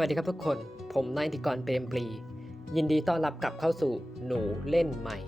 วัสดีครับทุกคน ผมนายธิกรเปรมปรี ยินดีต้อนรับกลับเข้าสู่หนูเล่นใหม่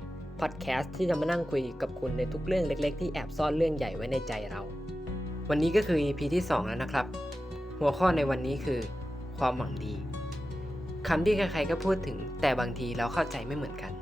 พอดแคสต์ที่จะมานั่งคุยกับคุณในทุกเรื่องเล็ก ๆ ที่แอบซ่อนเรื่องใหญ่ไว้ในใจเรา วันนี้ก็คือ EP ที่ 2 แล้วนะครับ หัวข้อในวันนี้คือ ความหวังดีคำที่ใครๆก็พูดถึง แต่บางทีเราเข้าใจไม่เหมือนกัน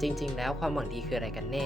จริง ๆ แล้วความหวังดีคืออะไรกันแน่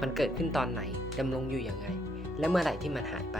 มันเกิดขึ้นตอนไหนดำรงอยู่ยังไง และเมื่อไหร่ที่มันหายไป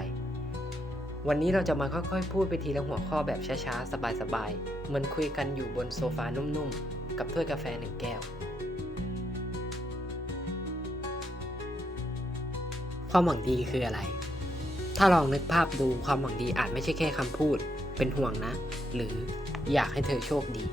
วันนี้เราจะมาค่อยๆ พูดไปทีละหัวข้อแบบช้าๆ สบายๆ เหมือนคุยกันอยู่บนโซฟานุ่มๆ กับถ้วยกาแฟหนึ่งแก้ว ความหวังดีคืออะไร ถ้าลองนึกภาพดูความหวังดีอาจไม่ใช่แค่คำพูด เป็นห่วงนะ หรืออยากให้เธอโชคดี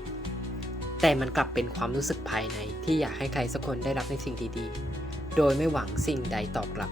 แต่มันกลับเป็นความรู้สึกภายในที่อยากให้ใครสักคนได้รับในสิ่งดีๆ โดยไม่หวังสิ่งใดตอบกลับ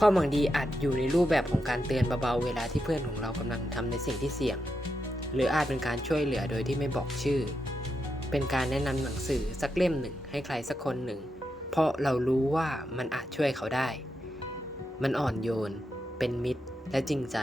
ความหวังดีอาจอยู่ในรูปแบบของการเตือนเบาๆเวลาที่เพื่อนของเรากำลังทำในสิ่งที่เสี่ยง หรืออาจเป็นการช่วยเหลือโดยที่ไม่บอกชื่อ เป็นการแนะนำหนังสือสักเล่มหนึ่งให้ใครสักคนหนึ่ง เพราะเรารู้ว่ามันอาจช่วยเขาได้ มันอ่อนโยน เป็นมิตรและจริงใจ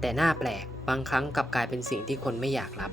แต่หน่าแปลกบางครั้งกลับกลายเป็นสิ่งที่คนไม่อยากรับ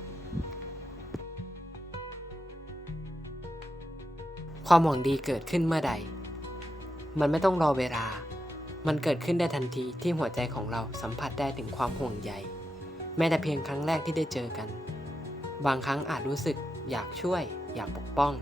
ความหวังดีเกิดขึ้นเมื่อใด มันไม่ต้องรอเวลา มันเกิดขึ้นได้ทันทีที่หัวใจของเราสัมผัสได้ถึงความห่วงใย แม้แต่เพียงครั้งแรกที่ได้เจอกัน บางครั้งอาจรู้สึกอยากช่วย อยากปกป้อง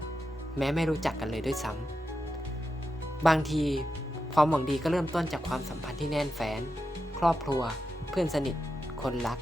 แม้ไม่รู้จักกันเลยด้วยซ้ำบางทีความหวังดีก็เริ่มต้นจากความสัมพันธ์ที่แน่นแฟ้น ครอบครัว เพื่อนสนิท คนรัก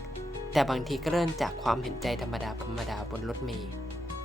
แต่บางทีก็เริ่มจากความเห็นใจธรรมดาธรรมดาบนรถเมล์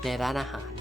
ในร้านอาหาร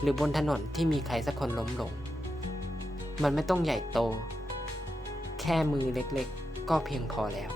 หรือบนถนนที่มีใครสักคนล้มลง มันไม่ต้องใหญ่โต แค่มือเล็กๆ ก็เพียงพอแล้ว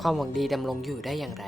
ความหวังดีดำรงอยู่ได้อย่างไร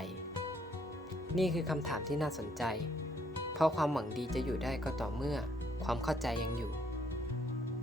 นี่คือคำถามที่น่าสนใจ เพราะความหวังดีจะอยู่ได้ก็ต่อเมื่อความเข้าใจยังอยู่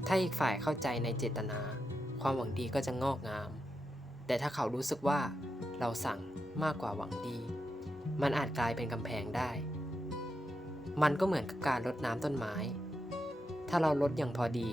ถ้าอีกฝ่ายเข้าใจในเจตนา ความหวังดีก็จะงอกงาม แต่ถ้าเขารู้สึกว่าเราสั่งมากกว่าหวังดี มันอาจกลายเป็นกำแพงได้ มันก็เหมือนกับการรดน้ำต้นไม้ ถ้าเราลดอย่างพอดี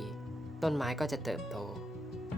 ต้นไม้ก็จะเติบโต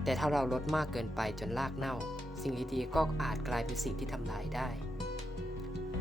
แต่ถ้าเราลดมากเกินไปจนรากเน่า สิ่งดีๆก็อาจกลายเป็นสิ่งที่ทำลายได้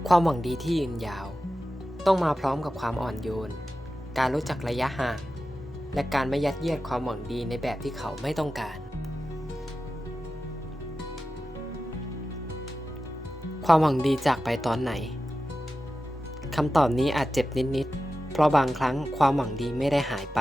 ความหวังดีที่ยืนยาว ต้องมาพร้อมกับความอ่อนโยน การรู้จักระยะห่าง และการไม่ยัดเยียดความหวังดีในแบบที่เขาไม่ต้องการ ความหวังดีจากไปตอนไหน คำตอบนี้อาจเจ็บนิดๆ เพราะบางครั้งความหวังดีไม่ได้หายไป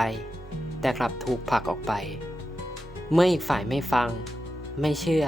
แต่กลับถูกผลักออกไป เมื่ออีกฝ่ายไม่ฟัง ไม่เชื่อ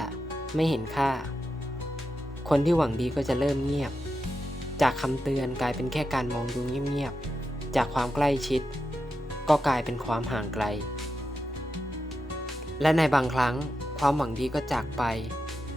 ไม่เห็นค่า คนที่หวังดีก็จะเริ่มเงียบ จากคำเตือนกลายเป็นแค่การมองดูเงียบๆ จากความใกล้ชิด ก็กลายเป็นความห่างไกล และในบางครั้งความหวังดีก็จากไป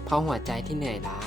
เพราะหัวใจที่เหนื่อยล้า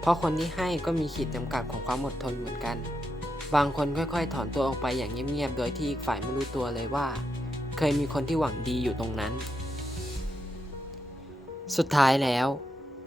เพราะคนที่ให้ก็มีขีดจำกัดของความอดทนเหมือนกัน บางคนค่อยๆ ถอนตัวออกไปอย่างเงียบๆ โดยที่อีกฝ่ายไม่รู้ตัวเลยว่า เคยมีคนที่หวังดีอยู่ตรงนั้น สุดท้ายแล้ว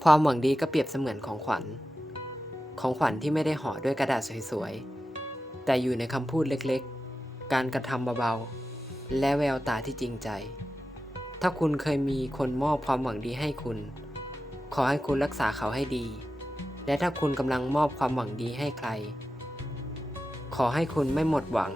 ความหวังดีก็เปรียบเสมือนของขวัญ ของขวัญที่ไม่ได้ห่อด้วยกระดาษสวยๆ แต่อยู่ในคำพูดเล็กๆ การกระทำเบาๆ และแววตาที่จริงใจ ถ้าคุณเคยมีคนมอบความหวังดีให้คุณ ขอให้คุณรักษาเขาให้ดี และถ้าคุณกำลังมอบความหวังดีให้ใคร ขอให้คุณไม่หมดหวัง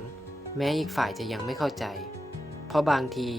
แม้อีกฝ่ายจะยังไม่เข้าใจ เพราะบางที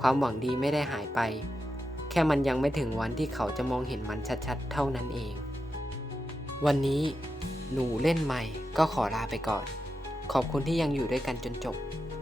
ความหวังดีไม่ได้หายไป แค่มันยังไม่ถึงวันที่เขาจะมองเห็นมันชัดๆ เท่านั้นเอง วันนี้หนูเล่นใหม่ก็ขอลาไปก่อน ขอบคุณที่ยังอยู่ด้วยกันจนจบ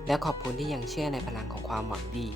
และขอบคุณที่ยังเชื่อในพลังของความหวังดี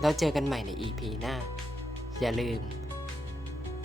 แล้วเจอกันใหม่ใน EP หน้า อย่าลืม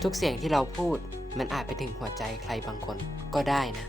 ทุกเสียงที่เราพูด มันอาจไปถึงหัวใจใครบางคนก็ได้นะ